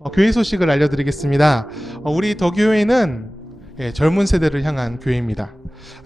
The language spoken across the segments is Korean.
어, 교회 소식을 알려드리겠습니다. 어, 우리 더 교회는 예, 젊은 세대를 향한 교회입니다.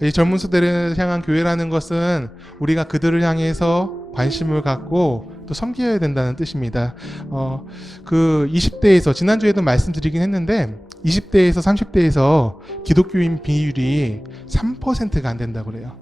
이 젊은 세대를 향한 교회라는 것은 우리가 그들을 향해서 관심을 갖고 또 섬겨야 된다는 뜻입니다. 어, 그 20대에서 지난주에도 말씀드리긴 했는데 20대에서 30대에서 기독교인 비율이 3%가 안 된다고 그래요.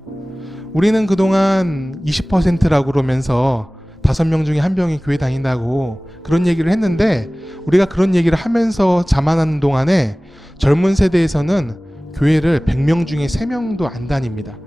우리는 그동안 20%라고 그러면서 다섯 명 중에 한 명이 교회 다닌다고 그런 얘기를 했는데 우리가 그런 얘기를 하면서 자만하는 동안에 젊은 세대에서는 교회를 100명 중에 3명도 안 다닙니다.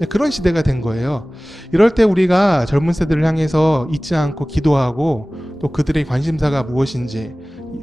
네, 그런 시대가 된 거예요. 이럴 때 우리가 젊은 세대를 향해서 잊지 않고 기도하고 또 그들의 관심사가 무엇인지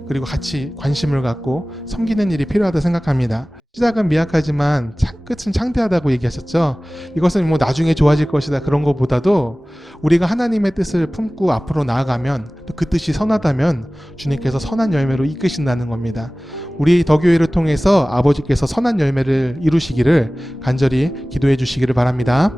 그리고 같이 관심을 갖고 섬기는 일이 필요하다 생각합니다. 시작은 미약하지만 차- 끝은 창대하다고 얘기하셨죠. 이것은 뭐 나중에 좋아질 것이다 그런 것보다도 우리가 하나님의 뜻을 품고 앞으로 나아가면 또 그 뜻이 선하다면 주님께서 선한 열매로 이끄신다는 겁니다. 우리 덕교회를 통해서 아버지께서 선한 열매를 이루시기를 간절히 기도해 주시기를 바랍니다.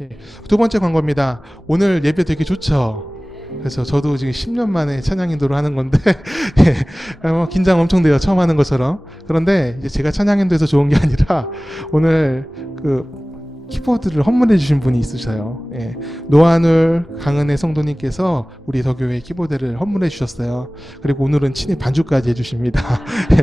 예, 두 번째 광고입니다. 오늘 예배 되게 좋죠. 그래서 저도 지금 10년 만에 찬양 인도를 하는 건데 예, 어, 긴장 엄청 돼요. 처음 하는 것처럼. 그런데 이제 제가 찬양 인도해서 좋은 게 아니라 오늘 그 키보드를 헌물해 주신 분이 있으셔요. 예. 노한울 강은혜 성도님께서 우리 더교회 키보드를 헌물해 주셨어요. 그리고 오늘은 친히 반주까지 해주십니다. 예,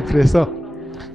그래서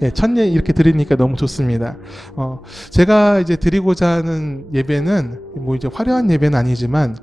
예, 첫 예 이렇게 드리니까 너무 좋습니다. 어, 제가 이제 드리고자 하는 예배는 뭐 이제 화려한 예배는 아니지만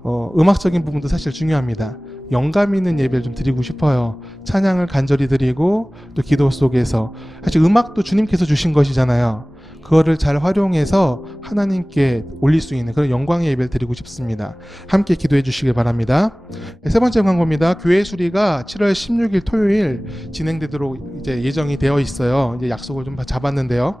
어, 음악적인 부분도 사실 중요합니다. 영감 있는 예배를 좀 드리고 싶어요. 찬양을 간절히 드리고 또 기도 속에서 사실 음악도 주님께서 주신 것이잖아요. 그거를 잘 활용해서 하나님께 올릴 수 있는 그런 영광의 예배를 드리고 싶습니다. 함께 기도해 주시길 바랍니다. 네, 세 번째 광고입니다. 교회 수리가 7월 16일 토요일 진행되도록 이제 예정이 되어 있어요. 이제 약속을 좀 잡았는데요.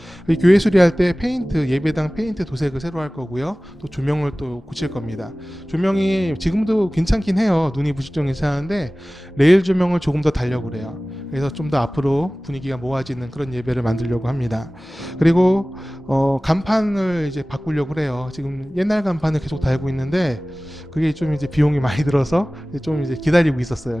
이 교회 수리할 때 페인트 예배당 페인트 도색을 새로 할 거고요. 또 조명을 또 고칠 겁니다. 조명이 지금도 괜찮긴 해요. 눈이 부실 정도 괜찮은데 레일 조명을 조금 더 달려고 그래요. 그래서 좀 더 앞으로 분위기가 모아지는 그런 예배를 만들려고 합니다. 그리고 어, 간판을 이제 바꾸려고 그래요. 지금 옛날 간판을 계속 달고 있는데 그게 좀 이제 비용이 많이 들어서 좀 이제 기다리고 있었어요.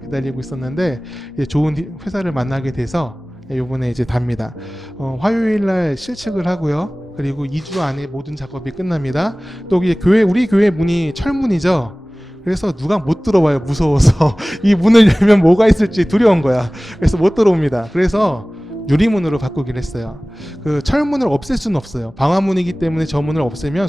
기다리고 있었는데 좋은 디- 회사를 만나게 돼서 요번에 이제 답니다. 어, 화요일 날 실측을 하고요. 그리고 2주 안에 모든 작업이 끝납니다. 또 교회 우리 교회 문이 철문이죠. 그래서 누가 못 들어와요 무서워서 이 문을 열면 뭐가 있을지 두려운 거야 그래서 못 들어옵니다 그래서 유리문으로 바꾸기로 했어요. 그 철문을 없앨 수는 없어요. 방화문이기 때문에 저 문을 없애면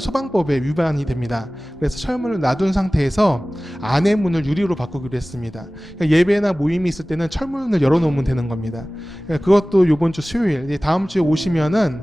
소방법에 위반이 됩니다. 그래서 철문을 놔둔 상태에서 안의 문을 유리로 바꾸기로 했습니다. 그러니까 예배나 모임이 있을 때는 철문을 열어놓으면 되는 겁니다. 그러니까 그것도 이번 주 수요일. 이제 다음 주에 오시면은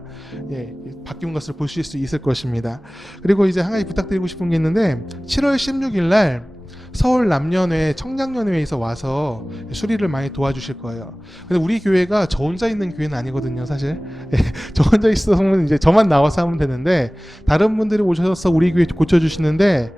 예, 바뀐 것을 보실 수 있을 것입니다. 그리고 이제 한 가지 부탁드리고 싶은 게 있는데 7월 16일 날 서울 남년회 청량년회에서 와서 수리를 많이 도와주실 거예요. 근데 우리 교회가 저 혼자 있는 교회는 아니거든요, 사실. 예, 저 혼자 있어서는 이제 저만 나와서 하면 되는데 다른 분들이 오셔서 우리 교회 고쳐 주시는데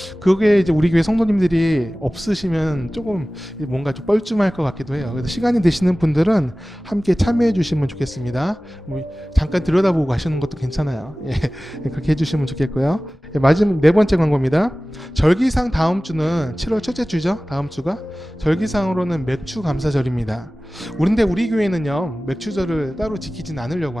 그게 이제 우리 교회 성도님들이 없으시면 조금 뭔가 좀 뻘쭘할 것 같기도 해요. 그래서 시간이 되시는 분들은 함께 참여해 주시면 좋겠습니다. 뭐 잠깐 들여다보고 가시는 것도 괜찮아요. 예, 그렇게 해주시면 좋겠고요. 예, 마지막 네 번째 광고입니다. 절기상 다음 주는 7월 첫째 주죠. 다음 주가 절기상으로는 맥추 감사절입니다. 우리인데 우리 교회는요 맥추절을 따로 지키진 않으려고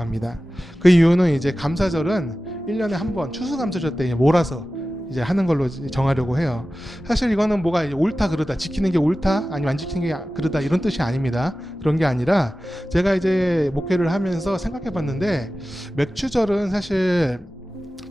합니다. 그 이유는 이제 감사절은 1년에 한 번 추수감사절 때 몰아서 이제 하는 걸로 정하려고 해요. 사실 이거는 뭐가 옳다 그르다 지키는 게 옳다 아니면 안 지키는 게 그르다 이런 뜻이 아닙니다. 그런 게 아니라 제가 이제 목회를 하면서 생각해 봤는데 맥추절은 사실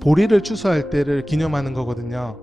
보리를 추수할 때를 기념하는 거거든요.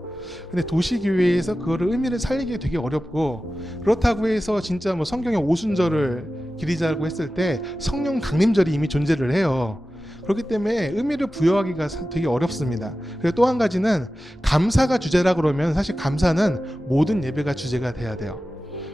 근데 도시교회에서 그거를 의미를 살리기 되게 어렵고 그렇다고 해서 진짜 뭐 성경의 오순절을 기리자고 했을 때 성령 강림절이 이미 존재를 해요. 그렇기 때문에 의미를 부여하기가 사- 되게 어렵습니다. 그리고 또 한 가지는 감사가 주제라 그러면 사실 감사는 모든 예배가 주제가 돼야 돼요.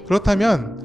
그렇다면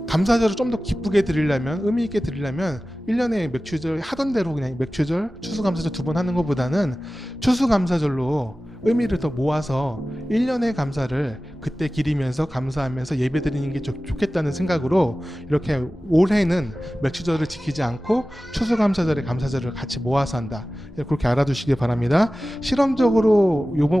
감사절을 좀 더 기쁘게 드리려면 의미 있게 드리려면 1년에 맥주절 하던 대로 그냥 맥주절 추수감사절 두 번 하는 것보다는 추수감사절로 의미를 더 모아서 1년의 감사를 그때 기리면서 감사하면서 예배 드리는 게 좋, 좋겠다는 생각으로 이렇게 올해는 맥주절을 지키지 않고 추수감사절에 감사절을 같이 모아서 한다. 그렇게 알아두시기 바랍니다. 실험적으로 요번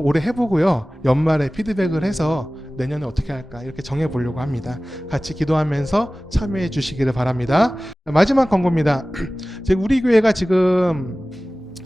올해 해보고요. 연말에 피드백을 해서 내년에 어떻게 할까 이렇게 정해 보려고 합니다. 같이 기도하면서 참여해 주시기를 바랍니다. 마지막 광고입니다. 우리 교회가 지금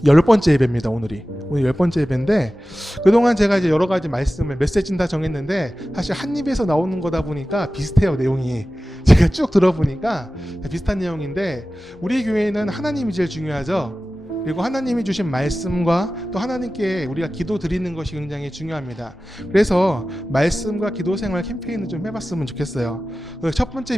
열 번째 예배입니다. 오늘이 오늘 열 번째 예배인데 그동안 제가 이제 여러 가지 말씀을 메시지는 다 정했는데 사실 한 입에서 나오는 거다 보니까 비슷해요 내용이 제가 쭉 들어보니까 비슷한 내용인데 우리 교회는 하나님이 제일 중요하죠. 그리고 하나님이 주신 말씀과 또 하나님께 우리가 기도 드리는 것이 굉장히 중요합니다. 그래서 말씀과 기도 생활 캠페인을 좀 해봤으면 좋겠어요. 그첫 번째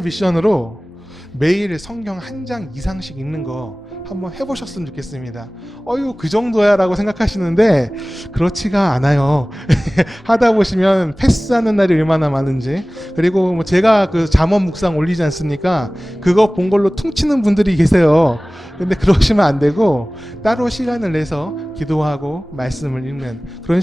미션으로 매일 성경 한 장 이상씩 읽는 거 한번 해보셨으면 좋겠습니다. 어유 그 정도야라고 생각하시는데 그렇지가 않아요. 하다 보시면 패스하는 날이 얼마나 많은지 그리고 뭐 제가 그 잠언 묵상 올리지 않습니까? 그거 본 걸로 퉁치는 분들이 계세요. 근데 그러시면 안 되고 따로 시간을 내서 기도하고 말씀을 읽는 그런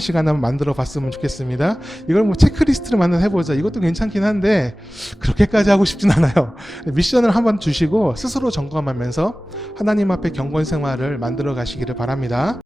시간 한번 만들어 봤으면 좋겠습니다. 이걸 뭐 체크리스트를 만들어 해보자. 이것도 괜찮긴 한데 그렇게까지 하고 싶진 않아요. 미션을 한번 주시고 스스로 점검하면서 하나님 앞에 경건 생활을 만들어 가시기를 바랍니다.